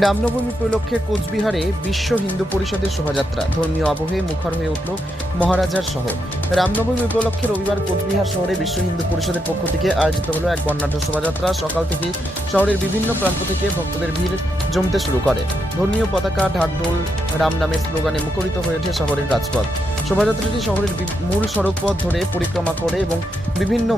রামনবমী উপলক্ষে কোচবিহারে বিশ্ব হিন্দু পরিষদের শোভাযাত্রা। ধর্মীয় আবহে মুখর হয়ে উঠল মহারাজার শহর। রামনবমী উপলক্ষে রবিবার কোচবিহার শহরে বিশ্ব হিন্দু পরিষদের পক্ষ থেকে আয়োজিত হলো এক বর্ণাঢ্য শোভাযাত্রা। সকাল থেকে শহরের বিভিন্ন প্রান্ত থেকে ভক্তদের ভিড় জমতে শুরু করে। ধর্মীয় পতাকা, ঢাকঢোল, রাম নামের স্লোগানে মুখরিত হয়ে ওঠে শহরের রাজপথ শোভাযাত্রাটি শহরের মূল সড়ক পথ ধরে পরিক্রমা করে এবং বিভিন্ন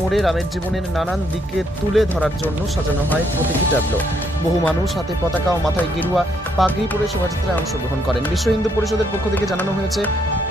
মোড়ে রামের জীবনের নানান দিকে তুলে ধরার জন্য সাজানো হয় প্রতীকী ট্যাবলো। বহু মানুষ হাতে পতাকা ও মাথায় গেরুয়া পাগড়ি পরে শোভাযাত্রায় অংশগ্রহণ করেন। বিশ্ব হিন্দু পরিষদের পক্ষ থেকে জানানো হয়েছে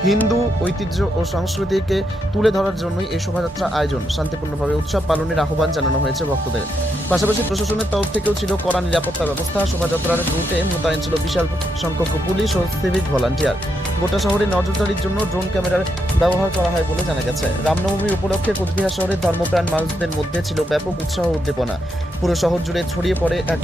হিন্দু ঐতিহ্য ও সংস্কৃতিকে তুলে ধরার জন্যই এই শোভাযাত্রা আয়োজন। শান্তিপূর্ণভাবে উৎসব পালনের আহ্বান জানানো হয়েছে ভক্তদের। পাশাপাশি প্রশাসনের তরফ থেকেও ছিল কড়া নিরাপত্তা ব্যবস্থা। শোভাযাত্রার রুটে মোতায়েন ছিল বিশাল সংখ্যক পুলিশ ও সিভিক ভলান্টিয়ার। গোটা শহরে নজরদারির জন্য ড্রোন ক্যামেরার ব্যবহার করা হয় বলে জানা গেছে। রামনবমী উপলক্ষে কোচবিহার শহরের ধর্মপ্রাণ মানুষদের মধ্যে ছিল ব্যাপক উৎসাহ উদ্দীপনা। পুরো শহর জুড়ে ছড়িয়ে পড়ে এক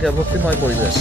ভক্তিময় পরিবেশ।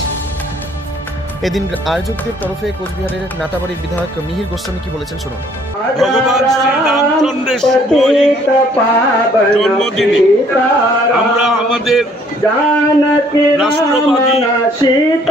এদিন আয়োজকদের তরফে কোচবিহারের নাটাবাড়ির বিধায়ক মিহির গোস্বামী কি বলেছেন শুনুন। ভগবান শ্রীরামচন্দ্রের শুভ জন্মদিনে আমরা আমাদের রাষ্ট্রবাদী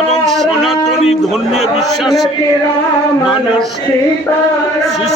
এবং সনাতনী ধর্মীয় বিশ্বাসী মানুষ শ্রী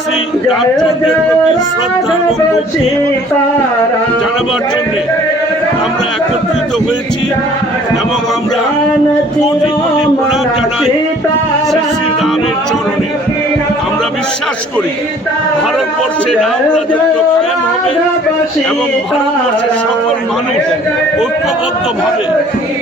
শ্রী রামচন্দ্রের প্রতি শ্রদ্ধা এবং জানাবার জন্যে আমরা একত্রিত হয়েছি এবং আমরা কোটি কোটি বিশ্বাস করি ভারতবর্ষে কায়েম হবে এবং ভারতবর্ষের সকল মানুষ ঐক্যবদ্ধভাবে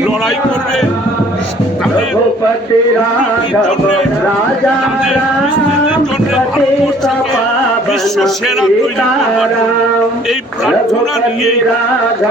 লড়াই করবে। তাদের তাদের বিস্তৃতির জন্যে ভারতবর্ষকে বিশ্ব সেরা তৈরি করবার এই প্রার্থনা নিয়েই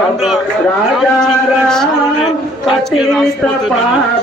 আমরা রামচন্দ্রের স্মরণে আজকে রাজপথে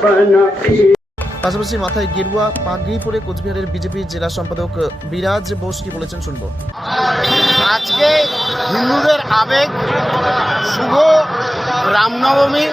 বেরিয়েছি। পাশাপাশি মাথায় গেরুয়া পাগড়ি পরে কোচবিহারের বিজেপি জেলা সম্পাদক বিরাজ বোস কি বলেছেন, শুনব। আজকে হিন্দুদের আবেগ, শুভ রামনবমী,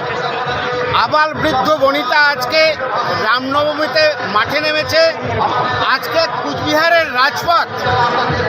আবাল বৃদ্ধ বনিতা আজকে রামনবমীতে মাঠে নেমেছে। আজকে কুচবিহারের রাজপথ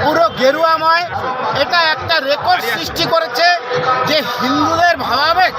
পুরো গেরুয়াময়। এটা একটা রেকর্ড সৃষ্টি করেছে যে হিন্দুদের ভাবাবেগ।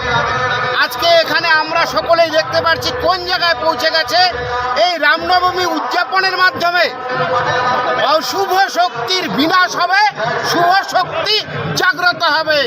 আজকে এখানে আমরা সকলেই দেখতে পাচ্ছি কোন জায়গায় পৌঁছে গেছে এই রামনবমী উদযাপনের মাধ্যমে। অশুভ শক্তির বিনাশ হবে, শুভ শক্তি জাগ্রত হবে।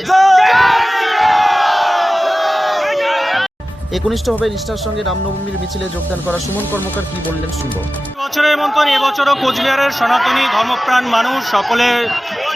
একনিষ্ঠভাবে নিষ্ঠার সঙ্গে রামনবমীর মিছিলে যোগদান করা সুমন কর্মকার কি বললেন শুনব। বছরের মতন এবছরও কোচবিহারের সনাতনী ধর্মপ্রাণ মানুষ সকলে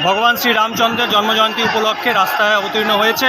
ভগবান শ্রী রামচন্দ্রের জন্মজয়ন্তী উপলক্ষে রাস্তায় অবতীর্ণ হয়েছে।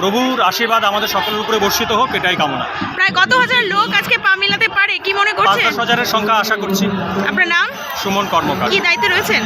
প্রভুর আশীর্বাদ আমাদের সকলের উপরে বর্ষিত হোক এটাই কামনা। প্রায় কত হাজার লোক আজকে পা মিলাতে পারে কি মনে পাঁচ করছেন? দশ হাজারের সংখ্যা আশা করছি। আপনার নাম? সুমন কর্মকার। কি দায়িত্বে রয়েছেন?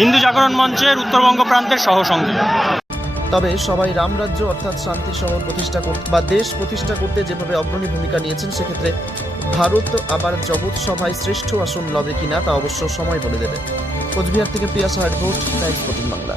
হিন্দু জাগরণ মঞ্চের উত্তরবঙ্গ প্রান্তের সহসঙ্গী তবে সবাই রামরাজ্য অর্থাৎ শান্তি শহর প্রতিষ্ঠা করতে বা দেশ প্রতিষ্ঠা করতে যেভাবে অগ্রণী ভূমিকা নিয়েছেন, সেক্ষেত্রে ভারত আবার জগৎ সভায় শ্রেষ্ঠ আসন লবে কিনা তা অবশ্য সময় বলে দেবে। কোচবিহার থেকে প্রিয়া প্রতিদিন বাংলা।